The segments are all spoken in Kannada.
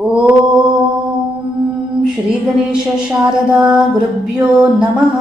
ಓಂ ಶ್ರೀ ಗಣೇಶ ಶಾರದಾ ಗುರುಭ್ಯೋ ನಮಃ.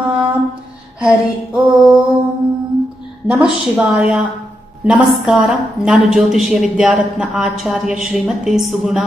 ಹರಿ ಓಂ. ನಮಃ ಶಿವಾಯ. ನಮಸ್ಕಾರ. ನಾನು ಜ್ಯೋತಿಷ್ಯ ವಿದ್ಯಾರತ್ನ ಆಚಾರ್ಯ ಶ್ರೀಮತಿ ಸುಗುಣ.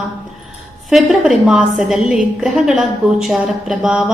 ಫೆಬ್ರವರಿ ಮಾಸದಲ್ಲಿ ಗ್ರಹಗಳ ಗೋಚಾರ ಪ್ರಭಾವ.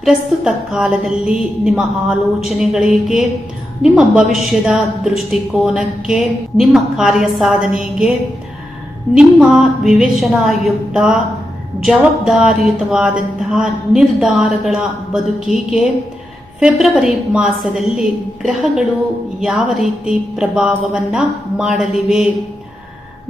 ಪ್ರಸ್ತುತ ಕಾಲದಲ್ಲಿ ನಿಮ್ಮ ಆಲೋಚನೆಗಳಿಗೆ, ನಿಮ್ಮ ಭವಿಷ್ಯದ ದೃಷ್ಟಿಕೋನಕ್ಕೆ, ನಿಮ್ಮ ಕಾರ್ಯ ಸಾಧನೆಗೆ ನಿಮ್ಮ ವಿವೇಚನಾಯುಕ್ತ, ಜವಾಬ್ದಾರಿಯುತವಾದಂತಹ ನಿರ್ಧಾರಗಳ ಬದುಕಿಗೆ ಫೆಬ್ರವರಿ ಮಾಸದಲ್ಲಿ ಗ್ರಹಗಳು ಯಾವ ರೀತಿ ಪ್ರಭಾವವನ್ನು ಮಾಡಲಿವೆ?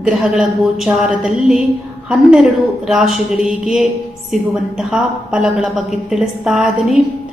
ಗ್ರಹಗಳ ಗೋಚಾರದಲ್ಲಿ ಹನ್ನೆರಡು ರಾಶಿಗಳಿಗೆ ಸಿಗುವಂತಹ ಫಲಗಳ ಬಗ್ಗೆ ತಿಳಿಸ್ತಾ ಇದ್ದೀನಿ.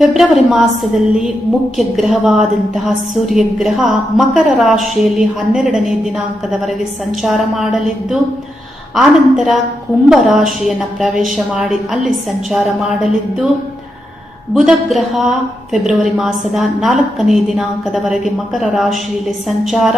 ಫೆಬ್ರವರಿ ಮಾಸದಲ್ಲಿ ಮುಖ್ಯ ಗ್ರಹವಾದಂತಹ ಸೂರ್ಯ ಗ್ರಹ ಮಕರ ರಾಶಿಯಲ್ಲಿ ಹನ್ನೆರಡನೇ ದಿನಾಂಕದವರೆಗೆ ಸಂಚಾರ ಮಾಡಲಿದ್ದು, ಆನಂತರ ಕುಂಭ ರಾಶಿಯನ್ನು ಪ್ರವೇಶ ಮಾಡಿ ಅಲ್ಲಿ ಸಂಚಾರ ಮಾಡಲಿದ್ದು, ಬುಧ ಗ್ರಹ ಫೆಬ್ರವರಿ ಮಾಸದ ನಾಲ್ಕನೇ ದಿನಾಂಕದವರೆಗೆ ಮಕರ ರಾಶಿಯಲ್ಲಿ ಸಂಚಾರ,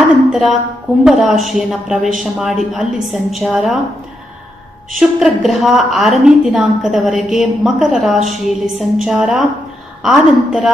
ಆನಂತರ ಕುಂಭ ರಾಶಿಯನ್ನು ಪ್ರವೇಶ ಮಾಡಿ ಅಲ್ಲಿ ಸಂಚಾರ ಶುಕ್ರ ಗ್ರಹ ಆರನೇ ದಿನಾಂಕದವರೆಗೆ ಮಕರ ರಾಶಿಯಲ್ಲಿ ಸಂಚಾರ, ಆನಂತರ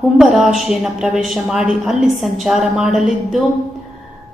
ಕುಂಭರಾಶಿಯನ್ನು ಪ್ರವೇಶ ಮಾಡಿ ಅಲ್ಲಿ ಸಂಚಾರ ಮಾಡಲಿದ್ದು,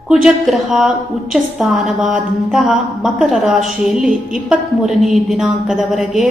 ಕುಜಗ್ರಹ ಉಚ್ಚ ಸ್ಥಾನವಾದಂತಹ ಮಕರ ರಾಶಿಯಲ್ಲಿ ಇಪ್ಪತ್ತ್ಮೂರನೇ ದಿನಾಂಕದವರೆಗೆ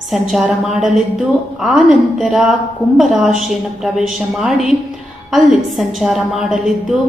ಸಂಚಾರ ಮಾಡಲಿದ್ದು, ಆನಂತರ ಕುಂಭ ಕುಂಭರಾಶಿಯನ್ನು ಪ್ರವೇಶ ಮಾಡಿ ಅಲ್ಲಿ ಸಂಚಾರ ಮಾಡಲಿದ್ದು,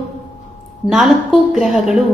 ನಾಲ್ಕು ಗ್ರಹಗಳು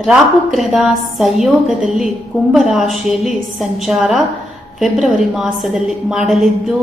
ರಾಹು ಗ್ರಹದ ಸಂಯೋಗದಲ್ಲಿ ಕುಂಭ ರಾಶಿಯಲ್ಲಿ ಸಂಚಾರ ಫೆಬ್ರವರಿ ಮಾಸದಲ್ಲಿ ಮಾಡಲಿದ್ದು,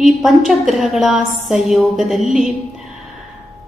ಈ ಪಂಚಗ್ರಹಗಳ ಸಂಯೋಗದಲ್ಲಿ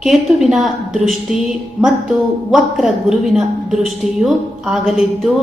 ಕೇತುವಿನ ದೃಷ್ಟಿ ಮತ್ತು ವಕ್ರ ಗುರುವಿನ ದೃಷ್ಟಿಯು ಆಗಲಿದ್ದು,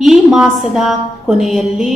ಈ ಮಾಸದ ಕೊನೆಯಲ್ಲಿ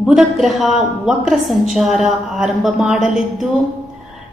ಬುಧಗ್ರಹ ವಕ್ರ ಸಂಚಾರ ಆರಂಭ ಮಾಡಲಿದ್ದು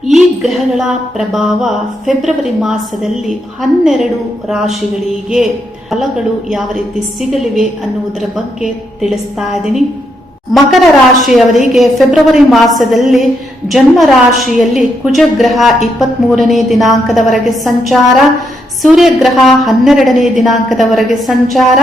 ಈ ಗ್ರಹಗಳ ಪ್ರಭಾವ ಫೆಬ್ರವರಿ ಮಾಸದಲ್ಲಿ ಹನ್ನೆರಡು ರಾಶಿಗಳಿಗೆ ಫಲಗಳು ಯಾವ ರೀತಿ ಸಿಗಲಿವೆ ಅನ್ನುವುದರ ಬಗ್ಗೆ ತಿಳಿಸ್ತಾ ಇದ್ದೀನಿ. ಮಕರ ರಾಶಿಯವರಿಗೆ ಫೆಬ್ರವರಿ ಮಾಸದಲ್ಲಿ ಜನ್ಮ ರಾಶಿಯಲ್ಲಿ ಕುಜಗ್ರಹ ಇಪ್ಪತ್ತ್ ಮೂರನೇ ದಿನಾಂಕದವರೆಗೆ ಸಂಚಾರ, ಸೂರ್ಯಗ್ರಹ ಹನ್ನೆರಡನೇ ದಿನಾಂಕದವರೆಗೆ ಸಂಚಾರ,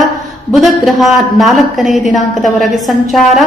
ಬುಧಗ್ರಹ ನಾಲ್ಕನೇ ದಿನಾಂಕದವರೆಗೆ ಸಂಚಾರ,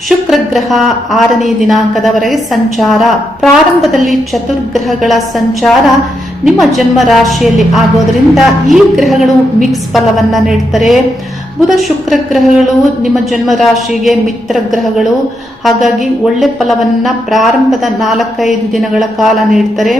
ಶುಕ್ರಗ್ರಹ ಆರನೇ ದಿನಾಂಕದವರೆಗೆ ಸಂಚಾರ. ಪ್ರಾರಂಭದಲ್ಲಿ ಚತುರ್ಗ್ರಹಗಳ ಸಂಚಾರ ನಿಮ್ಮ ಜನ್ಮ ರಾಶಿಯಲ್ಲಿ ಆಗೋದ್ರಿಂದ ಈ ಗ್ರಹಗಳು ಮಿಕ್ಸ್ ಫಲವನ್ನ ನೀಡ್ತಾರೆ. ಬುಧ ಶುಕ್ರ ಗ್ರಹಗಳು ನಿಮ್ಮ ಜನ್ಮ ರಾಶಿಗೆ ಮಿತ್ರ ಗ್ರಹಗಳು. ಹಾಗಾಗಿ ಒಳ್ಳೆ ಫಲವನ್ನ ಪ್ರಾರಂಭದ ನಾಲ್ಕೈದು ದಿನಗಳ ಕಾಲ ನೀಡ್ತಾರೆ.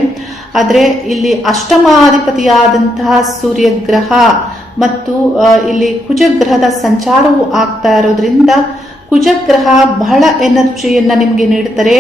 ಆದರೆ ಇಲ್ಲಿ ಅಷ್ಟಮಾಧಿಪತಿಯಾದಂತಹ ಸೂರ್ಯ ಗ್ರಹ ಮತ್ತು ಇಲ್ಲಿ ಕುಜಗ್ರಹದ ಸಂಚಾರವು ಆಗ್ತಾ ಇರೋದ್ರಿಂದ ಕುಜಗ್ರಹ ಬಹಳ ಎನರ್ಜಿಯನ್ನು ನಿಮಗೆ ನೀಡುತ್ತಾರೆ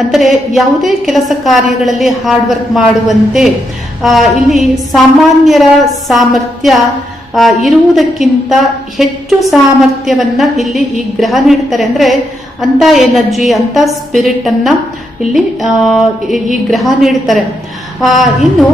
ಅಂದರೆ ಯಾವುದೇ ಕೆಲಸ ಕಾರ್ಯಗಳಲ್ಲಿ ಹಾರ್ಡ್ ವರ್ಕ್ ಮಾಡುವಂತೆ ಇಲ್ಲಿ ಸಾಮಾನ್ಯರ ಸಾಮರ್ಥ್ಯ ಇರುವುದಕ್ಕಿಂತ ಹೆಚ್ಚು ಸಾಮರ್ಥ್ಯವನ್ನು ಇಲ್ಲಿ ಈ ಗ್ರಹ ನೀಡ್ತಾರೆ. ಅಂದ್ರೆ ಅಂತ ಎನರ್ಜಿ ಅಂತ ಸ್ಪಿರಿಟ್ ಅನ್ನ ಇಲ್ಲಿ ಈ ಗ್ರಹ ನೀಡ್ತಾರೆ. ಇನ್ನು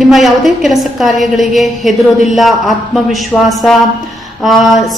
ನಿಮ್ಮ ಯಾವುದೇ ಕೆಲಸ ಕಾರ್ಯಗಳಿಗೆ ಹೆದರೋದಿಲ್ಲ, ಆತ್ಮವಿಶ್ವಾಸ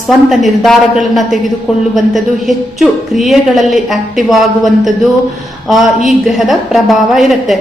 ಸ್ವಂತ ನಿರ್ಧಾರಗಳನ್ನು ತೆಗೆದುಕೊಳ್ಳುವಂಥದ್ದು, ಹೆಚ್ಚು ಕ್ರಿಯೆಗಳಲ್ಲಿ ಆಕ್ಟಿವ್ ಆಗುವಂಥದ್ದು ಈ ಗ್ರಹದ ಪ್ರಭಾವ ಇರುತ್ತೆ.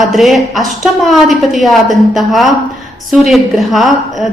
ಆದರೆ ಅಷ್ಟಮಾಧಿಪತಿಯಾದಂತಹ ಸೂರ್ಯಗ್ರಹ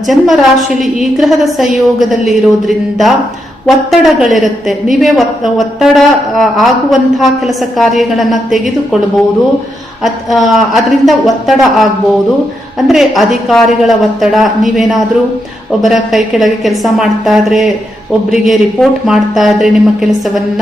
ಜನ್ಮ ರಾಶಿಯಲ್ಲಿ ಈ ಗ್ರಹದ ಸಂಯೋಗದಲ್ಲಿ ಇರೋದ್ರಿಂದ ಒತ್ತಡಗಳಿರುತ್ತೆ. ನೀವೇ ಒತ್ತಡ ಆಗುವಂತಹ ಕೆಲಸ ಕಾರ್ಯಗಳನ್ನು ತೆಗೆದುಕೊಳ್ಳಬಹುದು ಅದರಿಂದ ಒತ್ತಡ ಆಗ್ಬಹುದು ಅಂದ್ರೆ ಅಧಿಕಾರಿಗಳ ಒತ್ತಡ, ನೀವೇನಾದ್ರೂ ಒಬ್ಬರ ಕೈ ಕೆಳಗೆ ಕೆಲಸ ಮಾಡ್ತಾ ಇದ್ರೆ ಒಬ್ಬರಿಗೆ ರಿಪೋರ್ಟ್ ಮಾಡ್ತಾ ಇದ್ರೆ ನಿಮ್ಮ ಕೆಲಸವನ್ನ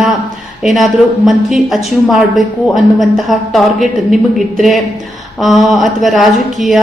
ಏನಾದರೂ ಮಂತ್ಲಿ ಅಚೀವ್ ಮಾಡಬೇಕು ಅನ್ನುವಂತಹ ಟಾರ್ಗೆಟ್ ನಿಮಗಿದ್ರೆ ಅಥವಾ ರಾಜಕೀಯ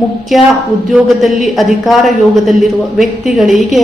ಮುಖ್ಯ ಉದ್ಯೋಗದಲ್ಲಿ ಅಧಿಕಾರ ಯೋಗದಲ್ಲಿರುವ ವ್ಯಕ್ತಿಗಳಿಗೆ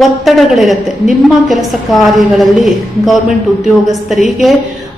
ಒತ್ತಡಗಳಿರುತ್ತೆ. ನಿಮ್ಮ ಕೆಲಸ ಕಾರ್ಯಗಳಲ್ಲಿ ಗೌರ್ಮೆಂಟ್ ಉದ್ಯೋಗಸ್ಥರಿಗೆ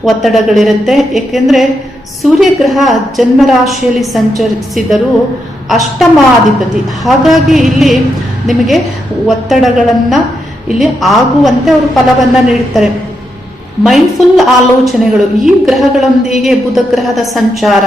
ಒತ್ತಡಗಳಿರುತ್ತೆ. ಏಕೆಂದ್ರೆ ಸೂರ್ಯಗ್ರಹ ಜನ್ಮರಾಶಿಯಲ್ಲಿ ಸಂಚರಿಸಿದರೂ ಅಷ್ಟಮಾಧಿಪತಿ. ಹಾಗಾಗಿ ಇಲ್ಲಿ ನಿಮಗೆ ಒತ್ತಡಗಳನ್ನ ಇಲ್ಲಿ ಆಗುವಂತೆ ಅವರು ಫಲವನ್ನ ನೀಡುತ್ತಾರೆ ಮೈಂಡ್ಫುಲ್ ಆಲೋಚನೆಗಳು. ಈ ಗ್ರಹಗಳೊಂದಿಗೆ ಬುಧ ಗ್ರಹದ ಸಂಚಾರ.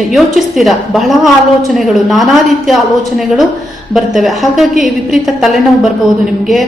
ಯೋಚಿಸ್ತೀರಾ? ಬಹಳ ಆಲೋಚನೆಗಳು, ನಾನಾ ರೀತಿಯ ಆಲೋಚನೆಗಳು ಬರ್ತವೆ. ಹಾಗಾಗಿ ವಿಪರೀತ ತಲೆನೋವು ಬರಬಹುದು ನಿಮಗೆ.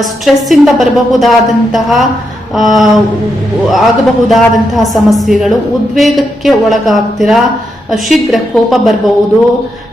ಸ್ಟ್ರೆಸ್ ಇಂದ ಬರಬಹುದಾದಂತಹ ಆಗಬಹುದಾದಂತಹ ಸಮಸ್ಯೆಗಳು ಉದ್ವೇಗಕ್ಕೆ ಒಳಗಾಗ್ತೀರಾ? ಶೀಘ್ರ ಕೋಪ ಬರಬಹುದು.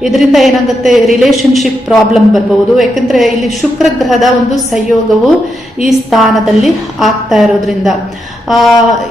ಇದರಿಂದ ಏನಾಗುತ್ತೆ? ರಿಲೇಶನ್ಶಿಪ್ ಪ್ರಾಬ್ಲಮ್ ಬರಬಹುದು. ಯಾಕಂದ್ರೆ ಇಲ್ಲಿ ಶುಕ್ರ ಗ್ರಹದ ಒಂದು ಸಂಯೋಗವು ಈ ಸ್ಥಾನದಲ್ಲಿ ಆಗ್ತಾ ಇರೋದ್ರಿಂದ.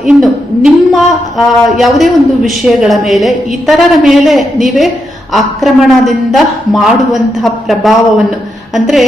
ಇನ್ನು ನಿಮ್ಮ ಯಾವುದೇ ಒಂದು ವಿಷಯಗಳ ಮೇಲೆ, ಇತರರ ಮೇಲೆ ನೀವೇ ಆಕ್ರಮಣದಿಂದ ಮಾಡುವಂತಹ ಪ್ರಭಾವವನ್ನು. ಅಂದ್ರೆ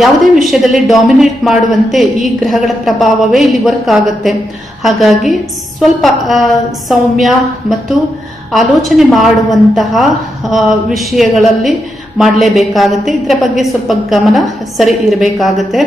ಯಾವುದೇ ವಿಷಯದಲ್ಲಿ ಡಾಮಿನೇಟ್ ಮಾಡುವಂತೆ ಈ ಗ್ರಹಗಳ ಪ್ರಭಾವವೇ ಇಲ್ಲಿ ವರ್ಕ್ ಆಗುತ್ತೆ. ಹಾಗಾಗಿ ಸ್ವಲ್ಪ ಸೌಮ್ಯ ಮತ್ತು ಆಲೋಚನೆ ಮಾಡುವಂತಹ ವಿಷಯಗಳಲ್ಲಿ ಮಾಡಲೇಬೇಕಾಗುತ್ತೆ. ಇದರ ಬಗ್ಗೆ ಸ್ವಲ್ಪ ಗಮನ ಸರಿ ಇರಬೇಕಾಗುತ್ತೆ.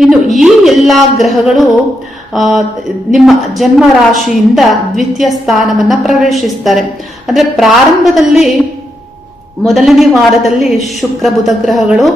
ಇನ್ನು ಈ ಎಲ್ಲ ಗ್ರಹಗಳು ನಿಮ್ಮ ಜನ್ಮ ರಾಶಿಯಿಂದ ದ್ವಿತೀಯ ಸ್ಥಾನವನ್ನ ಪ್ರವೇಶಿಸ್ತಾರೆ. ಅಂದ್ರೆ ಪ್ರಾರಂಭದಲ್ಲಿ ಮೊದಲನೇ ವಾರದಲ್ಲಿ ಶುಕ್ರ ಬುಧ ಗ್ರಹಗಳು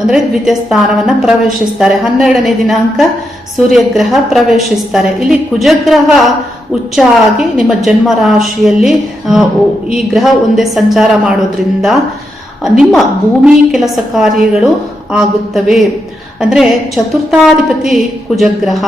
ಅಂದ್ರೆ ದ್ವಿತೀಯ ಸ್ಥಾನವನ್ನ ಪ್ರವೇಶಿಸ್ತಾರೆ. ಹನ್ನೆರಡನೇ ದಿನಾಂಕ ಸೂರ್ಯಗ್ರಹ ಪ್ರವೇಶಿಸ್ತಾರೆ. ಇಲ್ಲಿ ಕುಜಗ್ರಹ ಉಚ್ಚ ಆಗಿ ನಿಮ್ಮ ಜನ್ಮ ರಾಶಿಯಲ್ಲಿ ಈ ಗ್ರಹ ಒಂದೇ ಸಂಚಾರ ಮಾಡೋದ್ರಿಂದ ನಿಮ್ಮ ಭೂಮಿ ಕೆಲಸ ಕಾರ್ಯಗಳು ಆಗುತ್ತವೆ. ಅಂದ್ರೆ ಚತುರ್ಥಾಧಿಪತಿ ಕುಜಗ್ರಹ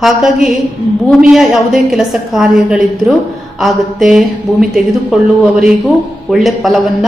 ಹಾಗಾಗಿ ಭೂಮಿಯ ಯಾವುದೇ ಕೆಲಸ ಕಾರ್ಯಗಳಿದ್ರೂ ಆಗುತ್ತೆ. ಭೂಮಿ ತೆಗೆದುಕೊಳ್ಳುವವರಿಗೂ ಒಳ್ಳೆ ಫಲವನ್ನ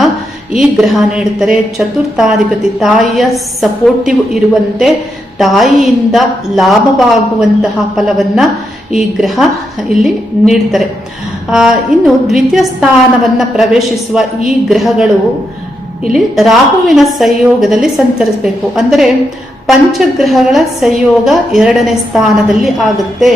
ಈ ಗ್ರಹ ನೀಡುತ್ತಾರೆ. ಚತುರ್ಥಾಧಿಪತಿ ತಾಯಿಯ ಸಪೋರ್ಟಿವ್ ಇರುವಂತೆ ತಾಯಿಯಿಂದ ಲಾಭವಾಗುವಂತಹ ಫಲವನ್ನ ಈ ಗ್ರಹ ಇಲ್ಲಿ ನೀಡ್ತಾರೆ. ಇನ್ನು ದ್ವಿತೀಯ ಸ್ಥಾನವನ್ನ ಪ್ರವೇಶಿಸುವ ಈ ಗ್ರಹಗಳು ಇಲ್ಲಿ ರಾಹುವಿನ ಸಂಯೋಗದಲ್ಲಿ ಸಂಚರಿಸಬೇಕು. ಅಂದರೆ ಪಂಚಗ್ರಹಗಳ ಸಂಯೋಗ ಎರಡನೇ ಸ್ಥಾನದಲ್ಲಿ ಆಗುತ್ತೆ.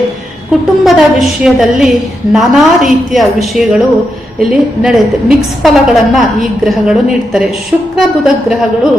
ಕುಟುಂಬದ ವಿಷಯದಲ್ಲಿ ನಾನಾ ರೀತಿಯ ವಿಷಯಗಳು ಇಲ್ಲಿ ನಡೆಯುತ್ತೆ. ಮಿಕ್ಸ್ ಫಲಗಳನ್ನು ಈ ಗ್ರಹಗಳು ನೀಡ್ತಾರೆ. ಶುಕ್ರ ಬುಧ ಗ್ರಹಗಳು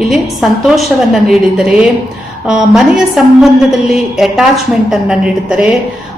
ಇಲ್ಲಿ ಸಂತೋಷವನ್ನು ನೀಡಿದರೆ ಮನೆಯ ಸಂಬಂಧದಲ್ಲಿ ಅಟ್ಯಾಚ್ಮೆಂಟ್ ಅನ್ನ ನೀಡುತ್ತಾರೆ.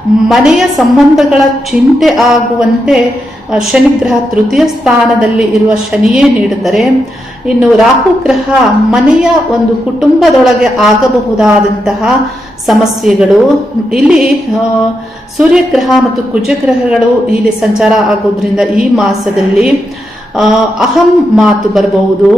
ಮನೆಯ ಸಂಬಂಧಗಳ ಚಿಂತೆ ಆಗುವಂತೆ ಶನಿಗ್ರಹ ತೃತೀಯ ಸ್ಥಾನದಲ್ಲಿ ಇರುವ ಶನಿಯೇ ನೀಡುತ್ತಾರೆ. ಇನ್ನು ರಾಹು ಗ್ರಹ ಮನೆಯ ಒಂದು ಕುಟುಂಬದೊಳಗೆ ಆಗಬಹುದಾದಂತಹ ಸಮಸ್ಯೆಗಳು. ಇಲ್ಲಿ ಸೂರ್ಯಗ್ರಹ ಮತ್ತು ಕುಜಗ್ರಹಗಳು ಇಲ್ಲಿ ಸಂಚಾರ ಆಗೋದ್ರಿಂದ ಈ ಮಾಸದಲ್ಲಿ ಅಹಂ ಮಾತು ಬರಬಹುದು.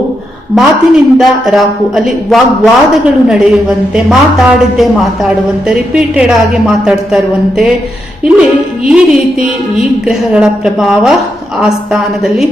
ಮಾತಿನಿಂದ ರಾಹು ಅಲ್ಲಿ ವಾಗ್ವಾದಗಳು ನಡೆಯುವಂತೆ, ಮಾತಾಡಿದ್ದೇ ಮಾತಾಡುವಂತೆ ರಿಪೀಟೆಡ್ ಆಗಿ ಮಾತಾಡ್ತಾ ಇರುವಂತೆ. ಇಲ್ಲಿ ಈ ರೀತಿ ಈ ಗ್ರಹಗಳ ಪ್ರಭಾವ ಆ ಸ್ಥಾನದಲ್ಲಿ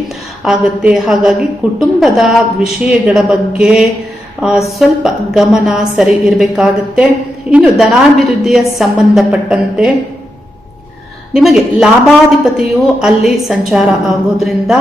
ಆಗುತ್ತೆ. ಹಾಗಾಗಿ ಕುಟುಂಬದ ವಿಷಯಗಳ ಬಗ್ಗೆ ಸ್ವಲ್ಪ ಗಮನ ಸರಿ ಇರಬೇಕಾಗುತ್ತೆ. ಇನ್ನು ಧನಾಭಿವೃದ್ಧಿಯ ಸಂಬಂಧಪಟ್ಟಂತೆ ನಿಮಗೆ ಲಾಭಾಧಿಪತಿಯು ಅಲ್ಲಿ ಸಂಚಾರ ಆಗೋದ್ರಿಂದ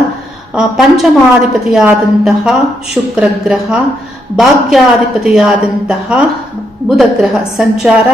ಪಂಚಮಾಧಿಪತಿಯಾದಂತಹ ಶುಕ್ರ ಗ್ರಹ ಭಾಗ್ಯಾಧಿಪತಿಯಾದಂತಹ ಬುಧ ಗ್ರಹ ಸಂಚಾರ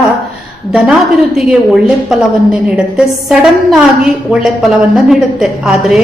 ಧನಾಭಿವೃದ್ಧಿಗೆ ಒಳ್ಳೆ ಫಲವನ್ನೇ ನೀಡುತ್ತೆ ಸಡನ್ ಆಗಿ ಒಳ್ಳೆ ಫಲವನ್ನ ನೀಡುತ್ತೆ. ಆದರೆ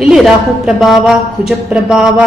ಇಲ್ಲಿ ರಾಹು ಪ್ರಭಾವ, ಕುಜ ಪ್ರಭಾವ,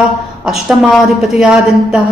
ಅಷ್ಟಮಾಧಿಪತಿಯಾದಂತಹ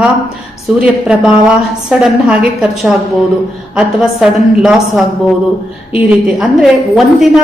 ಸೂರ್ಯ ಪ್ರಭಾವ ಸಡನ್ ಹಾಗೆ ಖರ್ಚಾಗ್ಬೋದು ಅಥವಾ ಸಡನ್ ಲಾಸ್ ಆಗ್ಬೋದು. ಈ ರೀತಿ ಅಂದ್ರೆ ಒಂದಿನ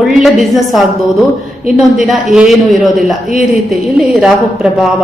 ಒಳ್ಳೆ ಬಿಸ್ನೆಸ್ ಆಗ್ಬೋದು, ಇನ್ನೊಂದಿನ ಏನು ಇರೋದಿಲ್ಲ. ಈ ರೀತಿ ಇಲ್ಲಿ ರಾಹು ಪ್ರಭಾವ.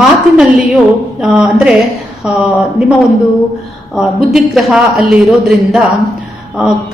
ಮಾತಿನಲ್ಲಿಯೂ ಅಂದರೆ ನಿಮ್ಮ ಒಂದು ಬುದ್ಧಿಗ್ರಹ ಅಲ್ಲಿ ಇರೋದ್ರಿಂದ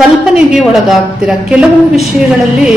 ಕಲ್ಪನೆಗೆ ಒಳಗಾಗ್ತೀರ? ಕೆಲವು ವಿಷಯಗಳಲ್ಲಿ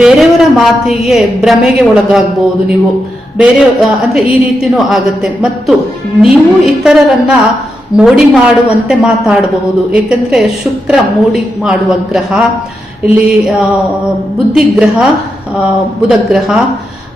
ಬೇರೆಯವರ ಮಾತಿಗೆ ಭ್ರಮೆಗೆ ಒಳಗಾಗಬಹುದು ನೀವು. ಬೇರೆ ಅಂದರೆ ಈ ರೀತಿಯೂ ಆಗುತ್ತೆ. ಮತ್ತು ನೀವು ಇತರರನ್ನ ಮೋಡಿ ಮಾಡುವಂತೆ ಮಾತಾಡಬಹುದು. ಏಕೆಂದರೆ ಶುಕ್ರ ಮೋಡಿ ಮಾಡುವ ಗ್ರಹ, ಇಲ್ಲಿ ಬುದ್ಧಿಗ್ರಹ ಬುಧಗ್ರಹ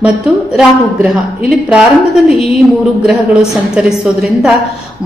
ಮತ್ತು ರಾಹು ಗ್ರಹ. ಇಲ್ಲಿ ಪ್ರಾರಂಭದಲ್ಲಿ ಈ ಮೂರು ಗ್ರಹಗಳು ಸಂಚರಿಸೋದ್ರಿಂದ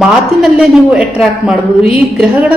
ಮಾತಿನಲ್ಲೇ ನೀವು ಅಟ್ರಾಕ್ಟ್ ಮಾಡಬಹುದು ಈ ಗ್ರಹಗಳ,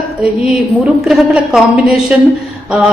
ಈ ಮೂರು ಗ್ರಹಗಳ ಕಾಂಬಿನೇಷನ್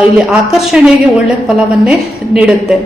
ಇಲ್ಲಿ ಆಕರ್ಷಣೆಗೆ ಒಳ್ಳೆ ಫಲವನ್ನೇ ನೀಡುತ್ತೆ.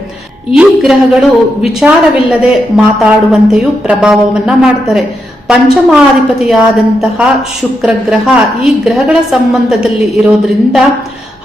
ಈ ಗ್ರಹಗಳು ವಿಚಾರವಿಲ್ಲದೆ ಮಾತಾಡುವಂತೆಯೂ ಪ್ರಭಾವವನ್ನ ಮಾಡ್ತಾರೆ. ಪಂಚಮಾಧಿಪತಿಯಾದಂತಹ ಶುಕ್ರ ಗ್ರಹ ಈ ಗ್ರಹಗಳ ಸಂಬಂಧದಲ್ಲಿ ಇರೋದ್ರಿಂದ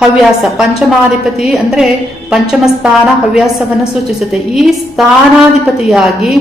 ಹವ್ಯಾಸ. ಪಂಚಮಾಧಿಪತಿ ಅಂದ್ರೆ ಪಂಚಮ ಸ್ಥಾನ ಹವ್ಯಾಸವನ್ನು ಸೂಚಿಸುತ್ತೆ. ಈ ಸ್ಥಾನಾಧಿಪತಿಯಾಗಿ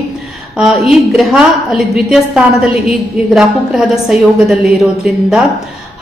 ಈ ಗ್ರಹ, ಅಲ್ಲಿ ದ್ವಿತೀಯ ಸ್ಥಾನದಲ್ಲಿ ಈ ಈ ರಾಹು ಗ್ರಹದ ಸಂಯೋಗದಲ್ಲಿ ಇರೋದ್ರಿಂದ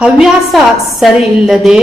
ಹವ್ಯಾಸ ಸರಿ ಇಲ್ಲದೆ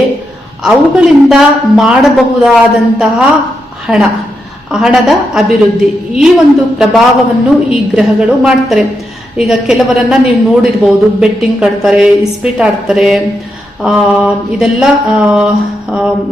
ಅವುಗಳಿಂದ ಮಾಡಬಹುದಾದಂತಹ ಹಣ, ಹಣದ ಅಭಿವೃದ್ಧಿ, ಈ ಒಂದು ಪ್ರಭಾವವನ್ನು ಈ ಗ್ರಹಗಳು ಮಾಡ್ತಾರೆ. ಈಗ ಕೆಲವರನ್ನ ನೀವು ನೋಡಿರ್ಬೋದು, ಬೆಟ್ಟಿಂಗ್ ಕಟ್ತಾರೆ, ಇಸ್ಪೀಟ್ ಆಡ್ತಾರೆ ಇದೆಲ್ಲ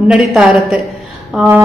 ನಡೀತಾ ಇರತ್ತೆ.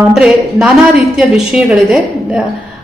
ಅಂದರೆ ನಾನಾ ರೀತಿಯ ವಿಷಯಗಳಿದೆ.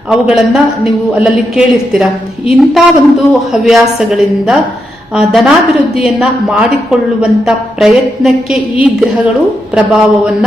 ಅವುಗಳನ್ನು ನೀವು ಅಲ್ಲಲ್ಲಿ ಕೇಳಿರ್ತೀರ. ಇಂಥ ಒಂದು ಹವ್ಯಾಸಗಳಿಂದ ಧನಾಭಿವೃದ್ಧಿಯನ್ನು ಮಾಡಿಕೊಳ್ಳುವಂತ ಪ್ರಯತ್ನಕ್ಕೆ ಈ ಗ್ರಹಗಳು ಪ್ರಭಾವವನ್ನ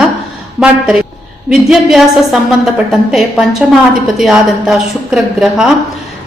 ಮಾಡ್ತಾರೆ. ವಿದ್ಯಾಭ್ಯಾಸ ಸಂಬಂಧಪಟ್ಟಂತೆ ಪಂಚಮಾಧಿಪತಿಯಾದಂತಹ ಶುಕ್ರ ಗ್ರಹ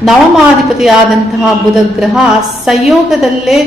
ನವಮಾಧಿಪತಿಯಾದಂತಹ ಬುಧ ಗ್ರಹ ಸಂಯೋಗದಲ್ಲೇ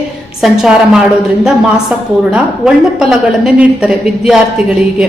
ಸಂಚಾರ ಮಾಡೋದ್ರಿಂದ ಮಾಸ ಪೂರ್ಣ ಒಳ್ಳೆ ಫಲಗಳನ್ನೇ ನೀಡ್ತಾರೆ ವಿದ್ಯಾರ್ಥಿಗಳಿಗೆ.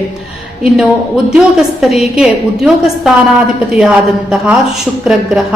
ಇನ್ನು ಉದ್ಯೋಗಸ್ಥರಿಗೆ ಉದ್ಯೋಗ ಸ್ಥಾನಾಧಿಪತಿಯಾದಂತಹ ಶುಕ್ರ ಗ್ರಹ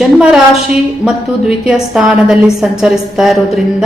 ಜನ್ಮ ರಾಶಿ ಮತ್ತು ದ್ವಿತೀಯ ಸ್ಥಾನದಲ್ಲಿ ಸಂಚರಿಸ್ತಾ ಇರೋದ್ರಿಂದ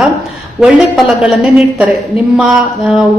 ಒಳ್ಳೆ ಫಲಗಳನ್ನೇ ನೀಡ್ತಾರೆ. ನಿಮ್ಮ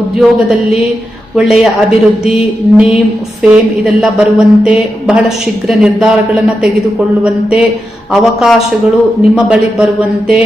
ಉದ್ಯೋಗದಲ್ಲಿ ಒಳ್ಳೆಯ ಅಭಿವೃದ್ಧಿ, ನೇಮ್, ಫೇಮ್ ಇದೆಲ್ಲ ಬರುವಂತೆ, ಬಹಳ ಶೀಘ್ರ ನಿರ್ಧಾರಗಳನ್ನು ತೆಗೆದುಕೊಳ್ಳುವಂತೆ, ಅವಕಾಶಗಳು ನಿಮ್ಮ ಬಳಿ ಬರುವಂತೆ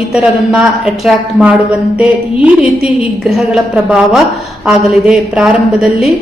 ಇತರರನ್ನ ಅಟ್ರಾಕ್ಟ್ ಮಾಡುವಂತೆ ಈ ರೀತಿ ಈ ಗ್ರಹಗಳ ಪ್ರಭಾವ ಆಗಲಿದೆ. ಪ್ರಾರಂಭದಲ್ಲಿ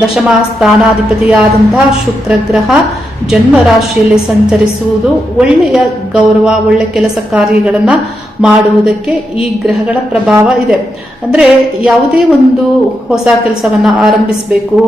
ದಶಮ ಸ್ಥಾನಾಧಿಪತಿಯಾದಂತಹ ಶುಕ್ರ ಗ್ರಹ ಜನ್ಮ ರಾಶಿಯಲ್ಲಿ ಸಂಚರಿಸುವುದು ಒಳ್ಳೆಯ ಗೌರವ, ಒಳ್ಳೆ ಕೆಲಸ ಕಾರ್ಯಗಳನ್ನು ಮಾಡುವುದಕ್ಕೆ ಈ ಗ್ರಹಗಳ ಪ್ರಭಾವ ಇದೆ. ಅಂದ್ರೆ ಯಾವುದೇ ಒಂದು ಹೊಸ ಕೆಲಸವನ್ನು ಆರಂಭಿಸಬೇಕು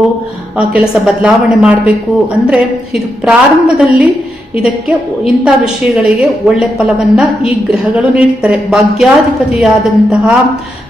ಕೆಲಸ ಬದಲಾವಣೆ ಮಾಡಬೇಕು, ಅಂದ್ರೆ ಇದು ಪ್ರಾರಂಭದಲ್ಲಿ ಇದಕ್ಕೆ ಇಂಥ ವಿಷಯಗಳಿಗೆ ಒಳ್ಳೆ ಫಲವನ್ನ ಈ ಗ್ರಹಗಳು ನೀಡ್ತಾರೆ. ಭಾಗ್ಯಾಧಿಪತಿಯಾದಂತಹ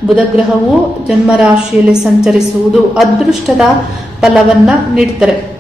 ಬುಧ ಗ್ರಹವು ಜನ್ಮರಾಶಿಯಲ್ಲಿ ಸಂಚರಿಸುವುದು ಅದೃಷ್ಟದ ಫಲವನ್ನ ನೀಡ್ತಾರೆ.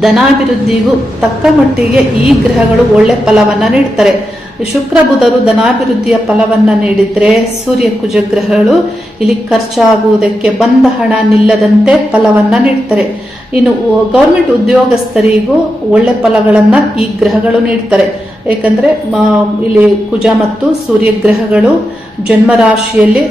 ಧನಾಭಿವೃದ್ಧಿಗೂ ತಕ್ಕ ಮಟ್ಟಿಗೆ ಈ ಗ್ರಹಗಳು ಒಳ್ಳೆ ಫಲವನ್ನ ನೀಡ್ತಾರೆ. ಶುಕ್ರ ಬುಧರು ಧನಾಭಿವೃದ್ಧಿಯ ಫಲವನ್ನ ನೀಡಿದ್ರೆ ಸೂರ್ಯ ಕುಜ ಗ್ರಹಗಳು ಇಲ್ಲಿ ಖರ್ಚಾಗುವುದಕ್ಕೆ ಬಂದ ಹಣ ನಿಲ್ಲದಂತೆ ಫಲವನ್ನ ನೀಡ್ತಾರೆ. ಇನ್ನು ಗೌರ್ಮೆಂಟ್ ಉದ್ಯೋಗಸ್ಥರಿಗೂ ಒಳ್ಳೆ ಫಲಗಳನ್ನ ಈ ಗ್ರಹಗಳು ನೀಡ್ತಾರೆ. ಯಾಕಂದ್ರೆ ಮ- ಇಲ್ಲಿ ಕುಜ ಮತ್ತು ಸೂರ್ಯ ಗ್ರಹಗಳು ಜನ್ಮ ರಾಶಿಯಲ್ಲಿ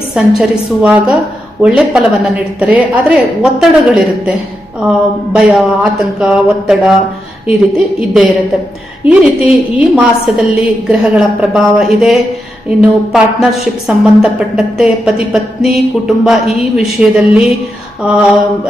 ಸಂಚರಿಸುವಾಗ ಒಳ್ಳೆ ಫಲವನ್ನ ನೀಡ್ತಾರೆ. ಆದರೆ ಒತ್ತಡಗಳಿರುತ್ತೆ. ಭಯ, ಆತಂಕ, ಒತ್ತಡ ಈ ರೀತಿ ಇದ್ದೇ ಇರುತ್ತೆ. ಈ ರೀತಿ ಈ ಮಾಸದಲ್ಲಿ ಗ್ರಹಗಳ ಪ್ರಭಾವ ಇದೆ. ಇನ್ನು ಪಾರ್ಟ್ನರ್ಶಿಪ್ ಸಂಬಂಧಪಟ್ಟಂತೆ ಪತಿ ಪತ್ನಿ ಕುಟುಂಬ ಈ ವಿಷಯದಲ್ಲಿ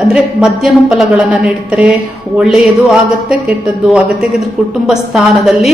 ಅಂದರೆ ಮಧ್ಯಮ ಫಲಗಳನ್ನು ನೀಡ್ತಾರೆ. ಒಳ್ಳೆಯದು ಆಗತ್ತೆ, ಕೆಟ್ಟದ್ದು ಆಗತ್ತೆ. ಯಾಕಂದ್ರೆ ಕುಟುಂಬ ಸ್ಥಾನದಲ್ಲಿ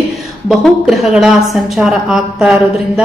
ಬಹುಗ್ರಹಗಳ ಸಂಚಾರ ಆಗ್ತಾ ಇರೋದ್ರಿಂದ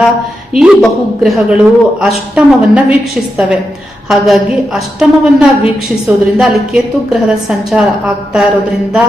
ಈ ಬಹುಗ್ರಹಗಳು ಅಷ್ಟಮವನ್ನು ವೀಕ್ಷಿಸ್ತವೆ. ಹಾಗಾಗಿ ಅಷ್ಟಮವನ್ನ ವೀಕ್ಷಿಸೋದ್ರಿಂದ ಅಲ್ಲಿ ಕೇತು ಗ್ರಹದ ಸಂಚಾರ ಆಗ್ತಾ ಇರೋದ್ರಿಂದ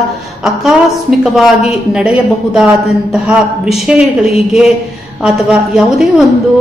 ಆಕಸ್ಮಿಕವಾಗಿ ನಡೆಯಬಹುದಾದಂತಹ ವಿಷಯಗಳಿಗೆ ಅಥವಾ ಯಾವುದೇ ಒಂದು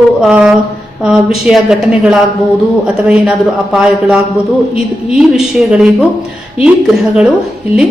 ವಿಷಯ ಘಟನೆಗಳಾಗ್ಬೋದು ಅಥವಾ ಏನಾದರೂ ಅಪಾಯಗಳಾಗ್ಬೋದು ಇದು ಈ ವಿಷಯಗಳಿಗೂ ಈ ಗ್ರಹಗಳು ಇಲ್ಲಿ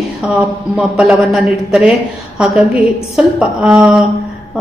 ಫಲವನ್ನ ನೀಡ್ತಾರೆ ಹಾಗಾಗಿ ಸ್ವಲ್ಪ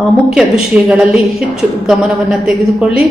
ಮುಖ್ಯ ವಿಷಯಗಳಲ್ಲಿ ಹೆಚ್ಚು ಗಮನವನ್ನ ತೆಗೆದುಕೊಳ್ಳಿ.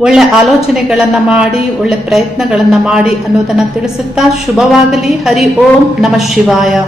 ಒಳ್ಳೆ ಆಲೋಚನೆಗಳನ್ನ ಮಾಡಿ ಒಳ್ಳೆ ಪ್ರಯತ್ನಗಳನ್ನ ಮಾಡಿ ಅನ್ನೋದನ್ನ ತಿಳಿಸುತ್ತಾ ಶುಭವಾಗಲಿ. ಹರಿ ಓಂ ನಮಃ ಶಿವಾಯ.